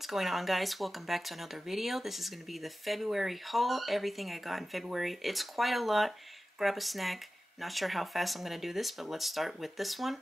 What's going on guys? Welcome back to another video. This is going to be the February haul. Everything I got in February. It's quite a lot. Grab a snack. Not sure how fast I'm going to do this, but let's start with this one.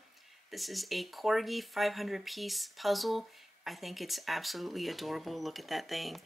This is a Corgi 500 piece puzzle. I think it's absolutely adorable. Look at that thing.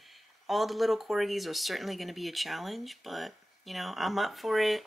All the little Corgis are certainly going to be a challenge, but you know, I'm up for it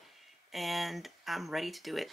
and I'm ready to do it.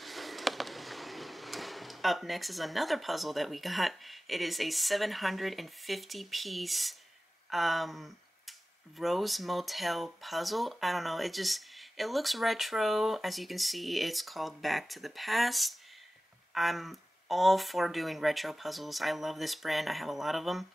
Up next is another puzzle that we got. It is a 750 piece um, Rose Motel puzzle. I don't know, it just, it looks retro. As you can see, it's called Back to the Past. I'm all for doing retro puzzles. I love this brand. I have a lot of them.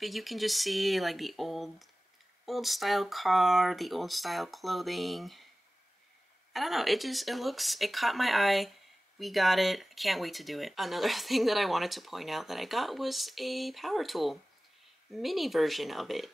But you can just see like the old, old style car, the old style clothing. I don't know, it just, it looks, it caught my eye we got it. Can't wait to do it. Another thing that I wanted to point out that I got was a power tool. Mini version of it.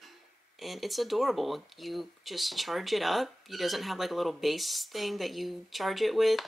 And it's adorable. You just charge it up. It doesn't have like a little base thing that you charge it with.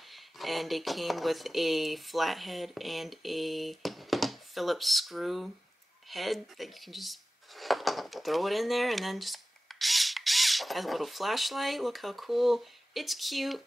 And it came with a flathead and a Phillips screw head that you can just throw it in there and then just has a little flashlight. Look how cool. It's cute.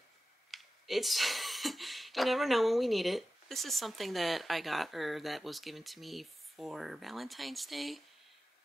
It's You never know when we need it. This is something that I got or that was given to me for Valentine's Day.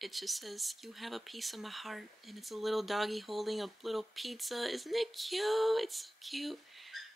It just says, you have a piece of my heart. And it's a little doggy holding a little pizza. Isn't it cute? It's so cute.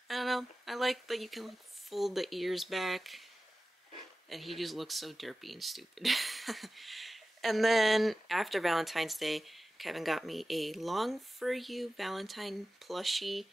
I don't know. I like that you can like, fold the ears back. And he just looks so derpy and stupid. and then after Valentine's Day, Kevin got me a Long For You Valentine plushie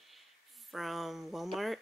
from Walmart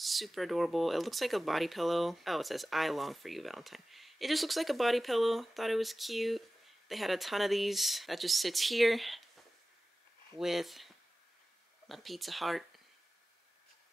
super adorable. It looks like a body pillow. Oh, it says, I long for you, Valentine. It just looks like a body pillow. Thought it was cute. They had a ton of these. That just sits here with my pizza heart.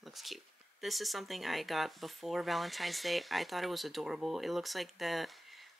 Looks cute. This is something I got before Valentine's Day. I thought it was adorable. It looks like the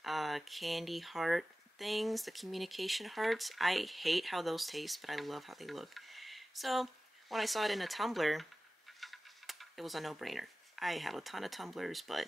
uh, candy heart things, the communication hearts. I hate how those taste, but I love how they look. So when I saw it in a tumbler, it was a no-brainer. I have a ton of tumblers, but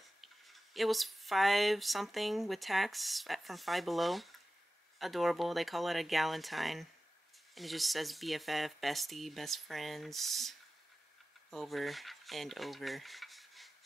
it was five something with tax from Five Below. Adorable. They call it a galentine. And it just says BFF, bestie, best friends, over and over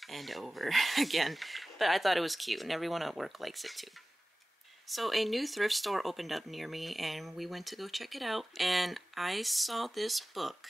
and over again. But I thought it was cute, and everyone at work likes it too. So a new thrift store opened up near me, and we went to go check it out. And I saw this book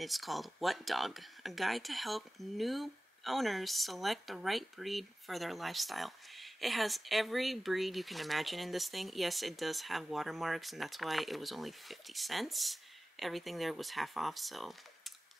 it's called What Dog? A guide to help new owners select the right breed for their lifestyle. It has every breed you can imagine in this thing. Yes, it does have watermarks, and that's why it was only 50 cents. Everything there was half off, so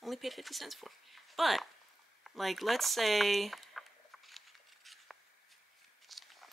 only paid 50 cents for it. But, like, let's say...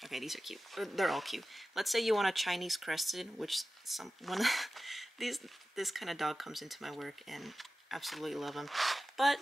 Okay, these are cute. Uh, they're all cute. Let's say you want a Chinese crested, which some one these this kind of dog comes into my work, and Absolutely love them. But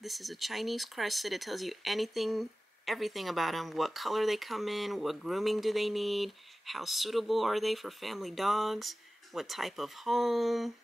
this is a Chinese crested. It tells you anything, everything about them. What color they come in, what grooming do they need, how suitable are they for family dogs, what type of home,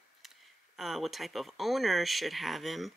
uh, what type of owner should have him,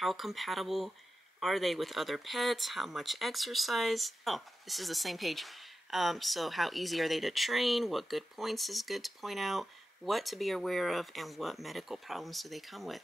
how compatible are they with other pets, how much exercise. Oh, this is the same page. Um, so how easy are they to train, what good points is good to point out, what to be aware of, and what medical problems do they come with.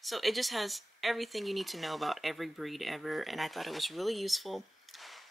So it just has everything you need to know about every breed ever, and I thought it was really useful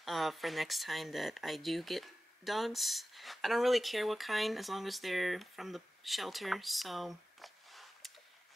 uh, for next time that I do get dogs. I don't really care what kind, as long as they're from the shelter, so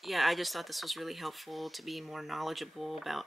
yeah, I just thought this was really helpful to be more knowledgeable about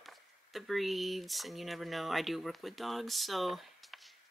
the breeds, and you never know, I do work with dogs, so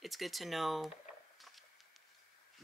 it's good to know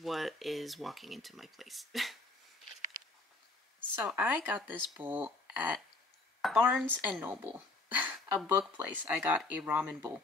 what is walking into my place. So I got this bowl at Barnes and Noble, a book place. I got a ramen bowl.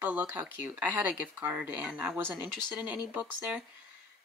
But look how cute. I had a gift card and I wasn't interested in any books there.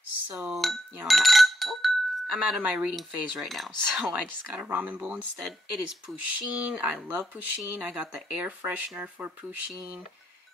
So, you know, I'm, oh, I'm out of my reading phase right now. So I just got a ramen bowl instead. It is Pusheen. I love Pusheen. I got the air freshener for Pusheen.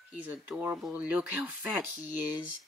He's adorable. Look how fat he is.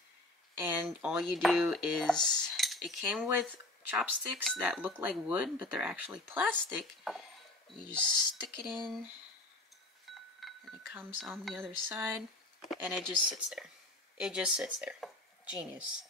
And all you do is, it came with chopsticks that look like wood, but they're actually plastic. You just stick it in, and it comes on the other side, and it just sits there. It just sits there. genius.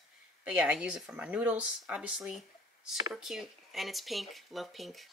But yeah, I use it for my noodles, obviously. Super cute, and it's pink. Love pink.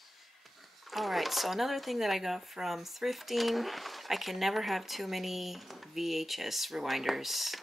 Alright, so another thing that I got from thrifting, I can never have too many VHS rewinders.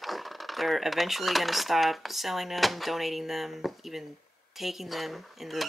They're eventually going to stop selling them, donating them, even taking them in the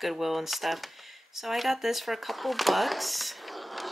Goodwill and stuff. So I got this for a couple bucks.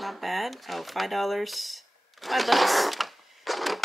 Not bad. Oh, five dollars. Five bucks.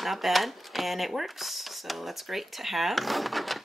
Not bad. And it works. So that's great to have.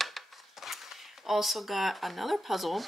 Also got another puzzle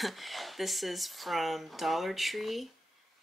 this is from Dollar Tree.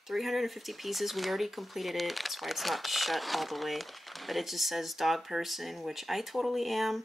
350 pieces. We already completed it. That's why it's not shut all the way. But it just says dog person, which I totally am.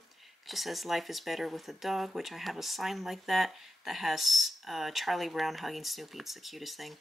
Just says life is better with a dog, which I have a sign like that that has uh, Charlie Brown hugging Snoopy. It's the cutest thing.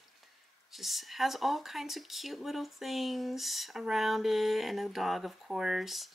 Just has all kinds of cute little things around it and a dog, of course.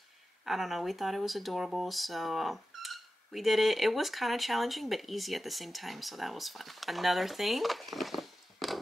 I don't know. We thought it was adorable, so we did it. It was kind of challenging, but easy at the same time, so that was fun. Another thing,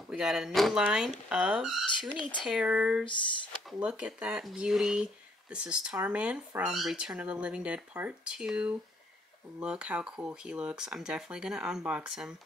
we got a new line of Toony Terrors. Look at that beauty. This is Tarman from Return of the Living Dead Part 2. Look how cool he looks. I'm definitely going to unbox him.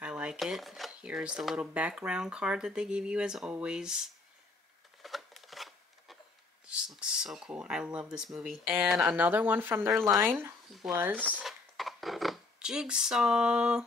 I like it. Here's the little background card that they give you as always. Just looks so cool. I love this movie. And another one from their line was Jigsaw.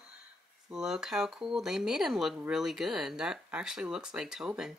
Look how cool. They made him look really good. That actually looks like Tobin.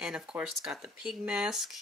And of course it's got the pig mask.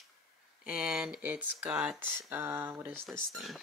And it's got, uh, what is this thing?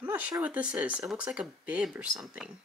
I'm not sure what this is. It looks like a bib or something.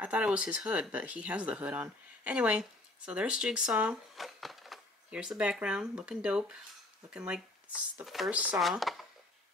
I thought it was his hood, but he has the hood on. Anyway, so there's Jigsaw. Here's the background, looking dope, looking like the first Saw.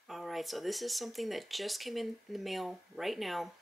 Alright, so this is something that just came in the mail right now.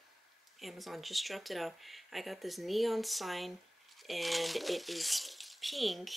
Amazon just dropped it off. I got this neon sign and it is pink.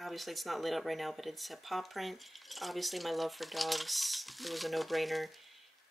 Obviously it's not lit up right now, but it's a paw print. Obviously my love for dogs, it was a no-brainer.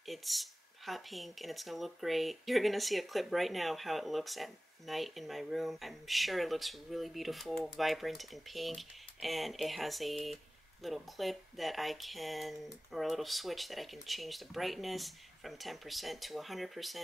It's hot pink and it's going to look great. You're going to see a clip right now how it looks at night in my room. I'm sure it looks really beautiful, vibrant and pink, and it has a little clip that I can, or a little switch that I can change the brightness from 10% to 100%,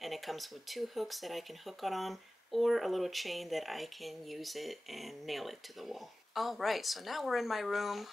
and it comes with two hooks that I can hook it on, or a little chain that I can use it and nail it to the wall. Alright, so now we're in my room,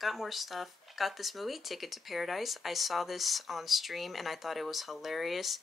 got more stuff, got this movie, Ticket to Paradise. I saw this on stream and I thought it was hilarious.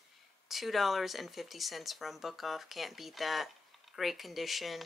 $2.50 from Book Off. Can't beat that. Great condition.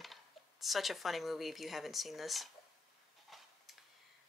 Such a funny movie if you haven't seen this.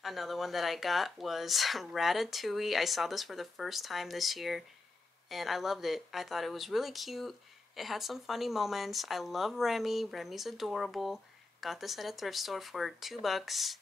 Another one that I got was Ratatouille. I saw this for the first time this year and I loved it. I thought it was really cute. It had some funny moments. I love Remy. Remy's adorable. Got this at a thrift store for two bucks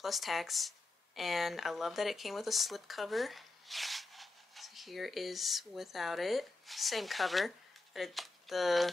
plus tax. And I love that it came with a slip cover So here is without it. Same cover. It, the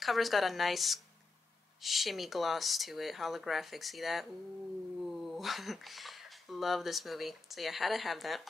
cover's got a nice shimmy gloss to it, holographic. See that? Ooh. Love this movie. So yeah, had to have that.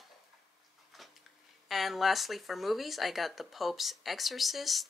And lastly, for movies, I got The Pope's Exorcist.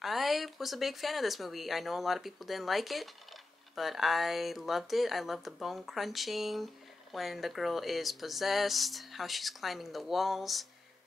I was a big fan of this movie. I know a lot of people didn't like it, but I loved it. I love the bone crunching when the girl is possessed, how she's climbing the walls.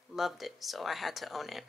Loved it, so I had to own it.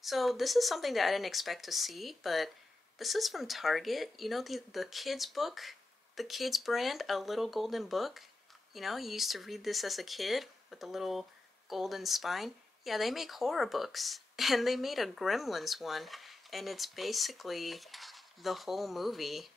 So this is something that I didn't expect to see, but this is from Target. You know the, the kids book? The kids brand, A Little Golden Book? You know, you used to read this as a kid with the little golden spine. Yeah, they make horror books. And they made a Gremlins one. And it's basically the whole movie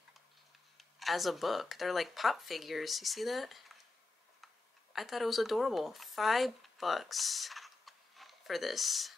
as a book. They're like pop figures. You see that? I thought it was adorable. Five bucks for this.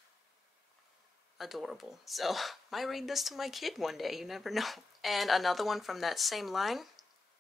Adorable. So, might read this to my kid one day, you never know. And another one from that same line,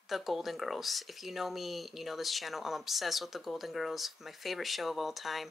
The Golden Girls. If you know me, you know this channel, I'm obsessed with The Golden Girls, my favorite show of all time.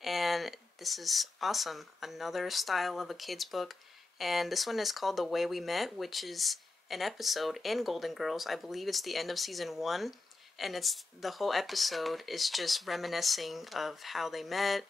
And this is awesome. Another style of a kid's book. And this one is called The Way We Met, which is an episode in Golden Girls. I believe it's the end of season one. And it's the whole episode is just reminiscing of how they met,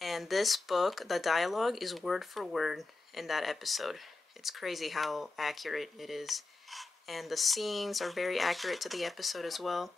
and this book, the dialogue is word for word in that episode. It's crazy how accurate it is. And the scenes are very accurate to the episode as well.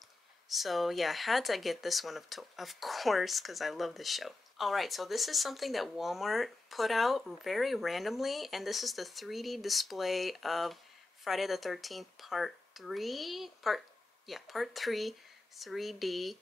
So yeah, had to get this one of, of course because I love this show. Alright, so this is something that Walmart put out very randomly and this is the 3D display of Friday the 13th part 3, part, yeah, part 3, 3D.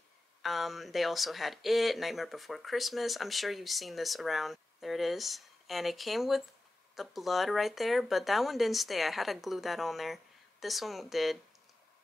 Um, they also had It, Nightmare Before Christmas. I'm sure you've seen this around. There it is. And it came with the blood right there, but that one didn't stay. I had to glue that on there. This one did.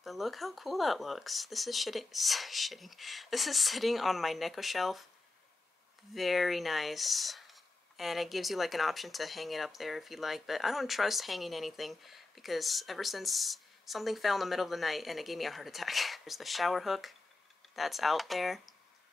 But look how cool that looks. This is shitting, shitting. This is sitting on my NECA shelf. Very nice. And it gives you like an option to hang it up there if you like. But I don't trust hanging anything because ever since something fell in the middle of the night and it gave me a heart attack. There's the shower hook. That's out there.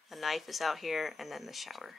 The knife is out here and then the shower.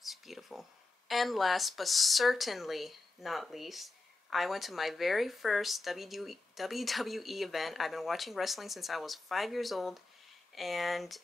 It's beautiful. And last but certainly not least, I went to my very first WWE, event. I've been watching wrestling since I was five years old, and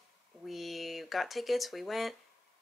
we got tickets. We went.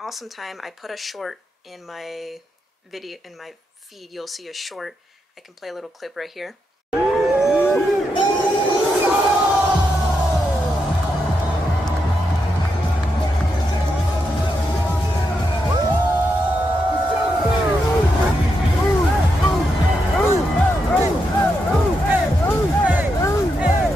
Awesome time. I put a short in my video in my feed. You'll see a short. I can play a little clip right here.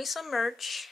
Me some merch.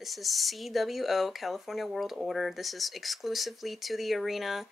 This is CWO, California World Order. This is exclusively to the arena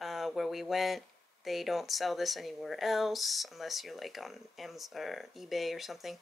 uh, where we went. They don't sell this anywhere else unless you're like on Amazon or eBay or something.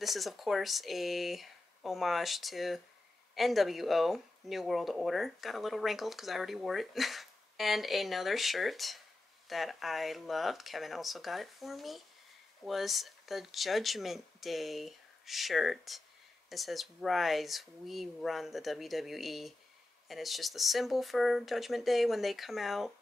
This is of course a homage to NWO, New World Order. Got a little wrinkled because I already wore it. and another shirt that I loved, Kevin also got it for me, was the Judgment Day shirt. It says Rise, we run the WWE. And it's just a symbol for Judgment Day when they come out.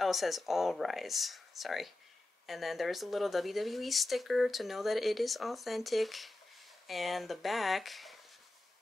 Oh, it says All Rise. Sorry. And then there's a little WWE sticker to know that it is authentic. And the back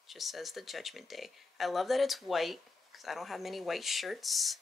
just says the Judgment Day. I love that it's white because I don't have many white shirts.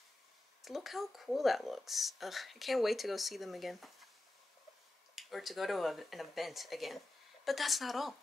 Look how cool that looks. Ugh, I can't wait to go see them again. Or to go to a, an event again. But that's not all.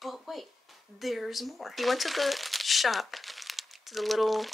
But wait, there's more. He went to the shop, to the little,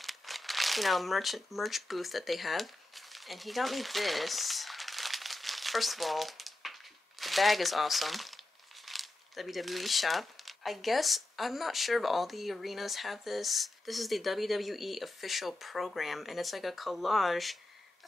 you know, merchant merch booth that they have, and he got me this. First of all, the bag is awesome. WWE shop. I guess, I'm not sure if all the arenas have this. This is the WWE official program, and it's like a collage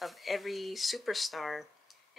of every superstar.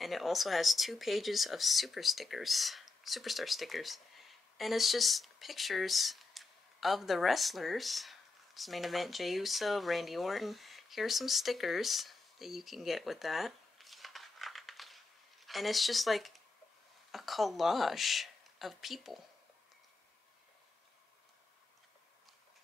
And it also has two pages of super stickers superstar stickers. And it's just pictures of the wrestlers. This main event, Jey Uso, Randy Orton. Here's some stickers that you can get with that. And it's just like a collage of people.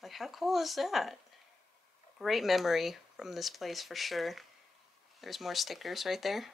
Like, how cool is that? Great memory from this place for sure. There's more stickers right there.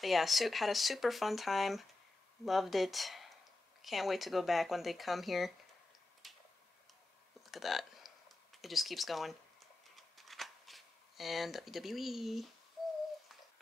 But yeah, had a super fun time. Loved it. Can't wait to go back when they come here. Look at that. It just keeps going. And WWE.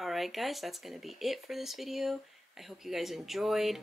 Alright guys, that's going to be it for this video. I hope you guys enjoyed.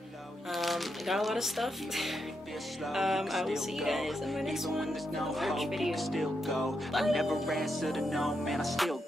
Um, I got a lot of stuff. um, I will see you guys in my next one, the merch video. Bye.